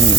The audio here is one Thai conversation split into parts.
นี่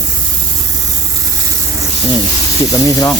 นี่ฉีดแบบนี้พี่น้อง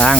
ล้าง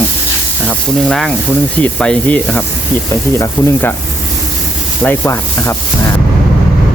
นะครับผู้หนึงล้างผู้หนึงฉีดไปที่นะครับฉีดไปที่แล้วผู้หนึงกะไล่กวาดนะครับ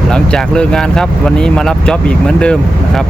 หลังจากเลิกงานครับ วันนี้มารับจ็อบอีกเหมือนเดิมนะครับ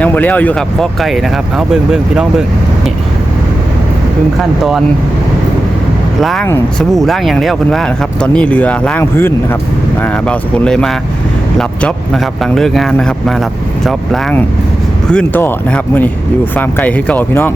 ยังบ่เลี้ยวอยู่ครับข้อไก่นะครับเอาเบิ้งเบิ้งพี่น้องเบิ้งนี่เพิ่งขั้นตอนล้างสบู่ล้างอย่างเลี้ยวเพิ่นว่านะครับ ตอนนี้เรือล้างพื้นนะครับอ่าเบาสกุลเลยมา รับจ็อบนะครับหลังเลิกงานนะครับ มารับจ็อบล้างพื้นต่อนะครับมื้อนี้อยู่ฟาร์มไก่คือเก่าพี่น้อง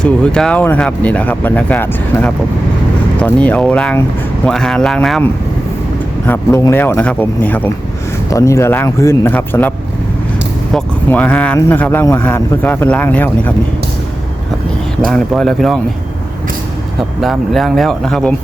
สู่คือเก่านะครับนี่แหละครับบรรยากาศนะครับผมตอนนี้เอาล้างหัวอาหารล้างน้ำนะครับลงแล้วนะครับผมนี่ครับผมตอนนี้เรือล้างพื้นนะครับสำหรับพวกหัวอาหารนะครับล้างหัวอาหารเพื่อนก็ว่าเป็นล้างแล้วนี่ครับนี่ครับนี่ล้างเรียบร้อยแล้วพี่น้องนี่ครับล้างล้างแล้วนะครับผม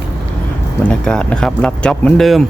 บรรยากาศนะครับ รับจ็อบเหมือนเดิม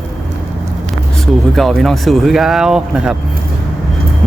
สู้คือเก่าพี่น้องสู้คือเก่านะครับ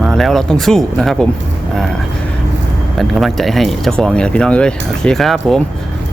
มาแล้วเราต้องสู้นะครับผมอ่าเป็นกำลังใจให้เจ้าของนี่แหละพี่น้องเอ้ยโอเคครับผม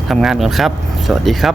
ทำงานก่อนครับ สวัสดีครับ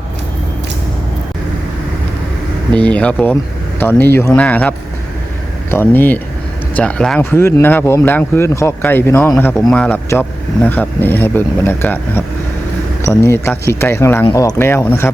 นี่ครับผม ตอนนี้อยู่ข้างหน้าครับ ตอนนี้จะล้างพื้นนะครับ ผมล้างพื้นข้อไก่พี่น้องนะครับ ผมมาหลับจ็อบนะครับ นี่ให้เบิ่งบรรยากาศนะครับ ตอนนี้ตักขี้ไก่ข้างหลังออกแล้วนะครับ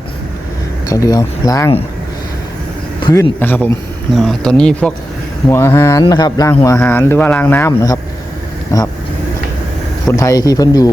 ก็เรือล้างพื้นนะครับผม ตอนนี้พวกหัวอาหารนะครับล้างหัวอาหารหรือว่าล้างน้ำนะครับนะครับ คนไทยที่เพิ่นอยู่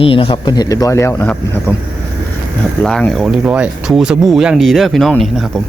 นี่นะครับเพิ่นเห็ดเรียบร้อยแล้วนะครับนะครับผมนะครับล้างโอ้เรียบร้อยทูสบู่อย่างดีเด้อพี่น้องนี่นะครับ ผม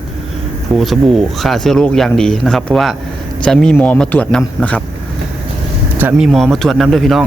ผูสบู่ฆ่าเชื้อโรคอย่างดีนะครับ เพราะว่าจะมีหมอมาตรวจนำนะครับ จะมีหมอมาตรวจนำด้วยพี่น้อง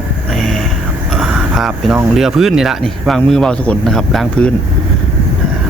ภาพพี่น้องเรือพื้นนี่ละนี่วางมือเบาสุกนนะครับล้างพื้น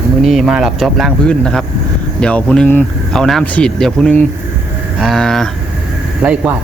มือนี้มาหลับจ็อบล้างพื้นนะครับ เดี๋ยวผู้หนึงเอาน้ำฉีด เดี๋ยวผู้หนึงอ่าไล่กวาด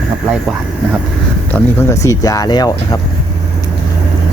นะครับไล่กวาดนะครับ ตอนนี้เพิ่งก็ฉีดยาแล้วนะครับ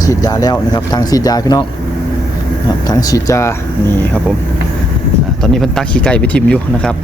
ฉีดยาแล้วนะครับทางฉีดยาพี่น้องนะครับทางฉีดยานี่ครับผมตอนนี้เพิ่นตักขี้ไก่ไปทิมอยู่นะครับ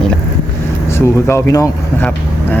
นี่แหละสู่คือเก่าพี่น้องนะครับอ่า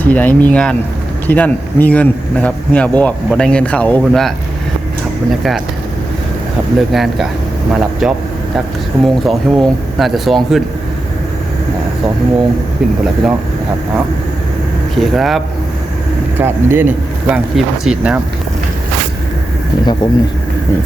ที่ไหนมีงานที่นั่นมีเงินนะครับเมื่อบอกบ่ได้เงินเขาเพิ่นว่าครับบรรยากาศครับเลิกงานกะมาหลับจ็อบ จักชั่วโมงสองชั่วโมง น่าจะซองขึ้นสองชั่วโมงขึ้นคนละพี่น้องนะครับเอาโอเคครับกาศเด่นนี่วางที่ฉีดน้ำนี่ครับผมนี่นี่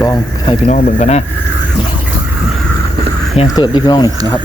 ลองให้พี่น้องเบิ่งกันนะเฮียเติร์ดดิพี่น้องนี่นะครับ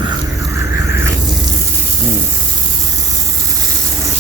นี่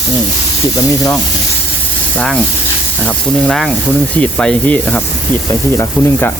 นี่ฉีดแบบนี้พี่น้องล้างนะครับผู้หนึงล้างผู้หนึงฉีดไปที่นะครับฉีดไปที่แล้วผู้หนึงกะ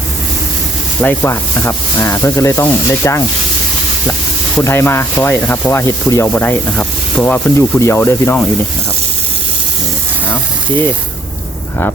ไล่กวาดนะครับอ่าเพื่อนก็เลยต้องได้จ้างคนไทยมาช่วยนะครับ เพราะว่าเห็ดผู้เดียวบ่ได้นะครับ เพราะว่าเพิ่อนอยู่ผู้เดียวเด้อพี่น้องอยู่นี่นะครับนี่เอาโอเคครับ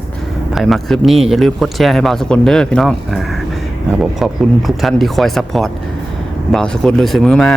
ใครมาคลิปนี้อย่าลืมกดแชร์ให้บ่าวสกลเด้อพี่น้องอ่าครับผมขอบคุณทุกท่านที่คอยซัพพอร์ตบ่าวสกลโดยเสมอมา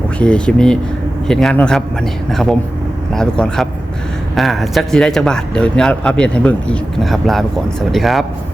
โอเคคลิปนี้เหตุงานก่อนครับวันนี้นะครับ ผมลาไปก่อนครับอ่าจักจีได้จักบาทเดี๋ยวนี้อัปเดตให้เบิ่งอีกนะครับ ลาไปก่อนสวัสดีครับ